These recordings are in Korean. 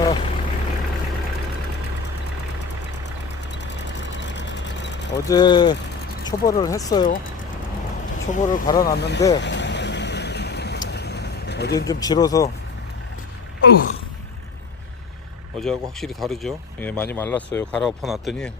아, 어제 초벌을 했어요. 초벌을 갈아놨는데 어제는 좀 질어서 어제하고 확실히 다르죠. 예, 많이 말랐어요. 갈아엎어 놨더니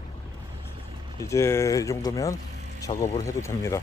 이제 이 정도면 작업을 해도 됩니다.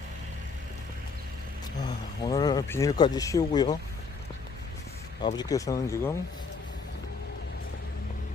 아, 오늘 비닐까지 씌우고요. 아버지께서는 지금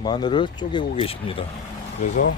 마늘을 쪼개고 계십니다. 그래서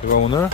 제가 오늘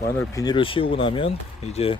마늘 비닐을 씌우고 나면 이제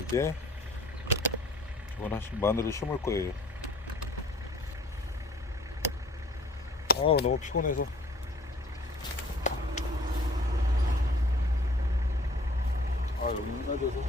이제 하시 마늘을 심을 거예요. 아 너무 피곤해서 아 여기 힘나져서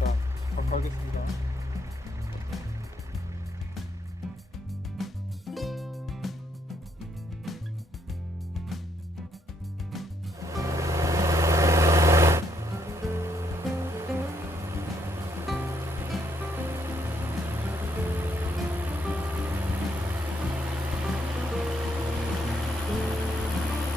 자, 한번 하겠습니다.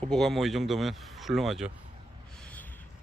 초보가 뭐 이 정도면 훌륭하죠.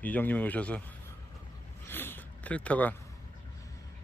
이장님이 오셔서 트랙터가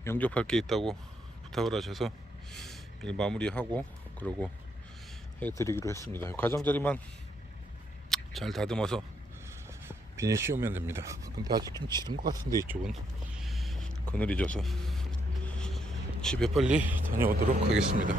영접할 게 있다고 부탁을 하셔서 일 마무리하고 그러고 해드리기로 했습니다. 가장자리만 잘 다듬어서 비닐 씌우면 됩니다. 근데 아직 좀 지른 것 같은데 이쪽은 그늘이 져서 집에 빨리 다녀오도록 하겠습니다.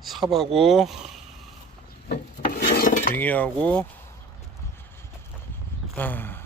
삽하고 뱅이하고 아,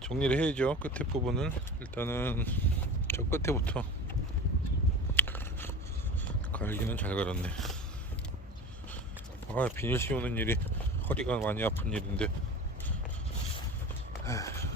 정리를 해야죠. 끝에 부분을. 일단은 저 끝에부터 갈기는 잘 갈았네. 아 비닐 씌우는 일이 허리가 많이 아픈 일인데.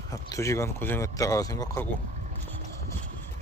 한두 시간 고생했다 생각하고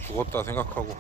죽었다 생각하고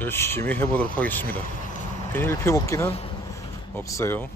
열심히 해보도록 하겠습니다 비닐 펴복기는 없어요.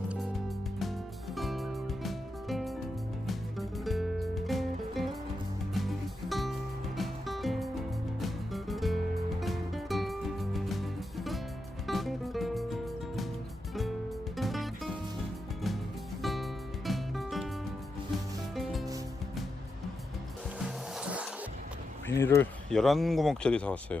비닐을 11구멍짜리 사왔어요.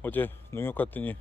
어제 농협 갔더니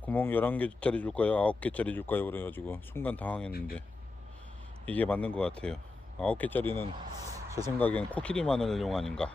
구멍 11개짜리 줄까요 9개짜리 줄까요 그래가지고 순간 당황했는데 이게 맞는 것 같아요. 9개짜리는 제 생각엔 코끼리 마늘용 아닌가?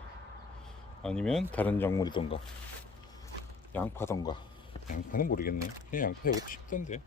아니면 다른 작물이던가? 양파던가? 양파는 모르겠네 그냥 양파 여기도 쉽던데.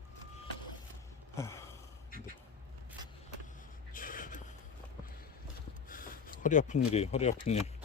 허리 아픈 일이 허리 아픈 일.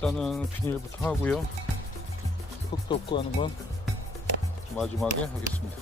일단은 비닐부터 하고요. 흙 덮고 하는 건 마지막에 하겠습니다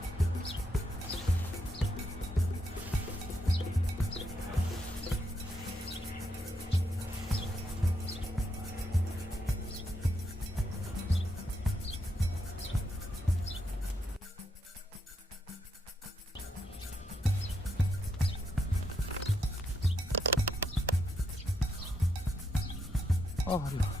아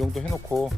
정도 해놓고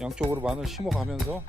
양쪽으로 마늘 심어가면서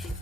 씨.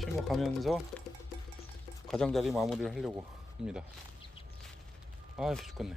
심어가면서 가장자리 마무리를 하려고 합니다. 아 죽겠네.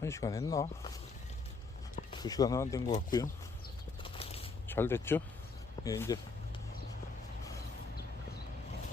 한 시간 했나? 두 시간은 안된 것 같고요. 잘 됐죠? 예, 이제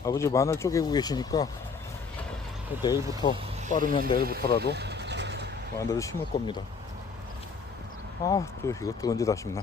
아버지 마늘 쪼개고 계시니까 내일부터 빠르면 내일부터라도 마늘을 심을 겁니다. 아, 또 이것도 언제 다 심나?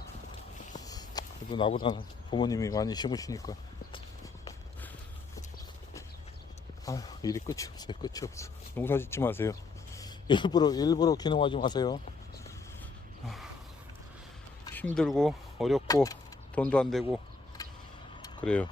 그래도 나보다는 부모님이 많이 심으시니까. 아, 일이 끝이 없어요. 끝이 없어. 농사 짓지 마세요. 일부러 일부러 기능하지 마세요. 아, 힘들고 어렵고 돈도 안 되고 그래요.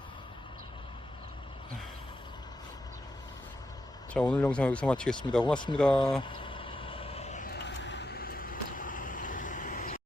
자 오늘 영상 여기서 마치겠습니다. 고맙습니다.